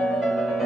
Música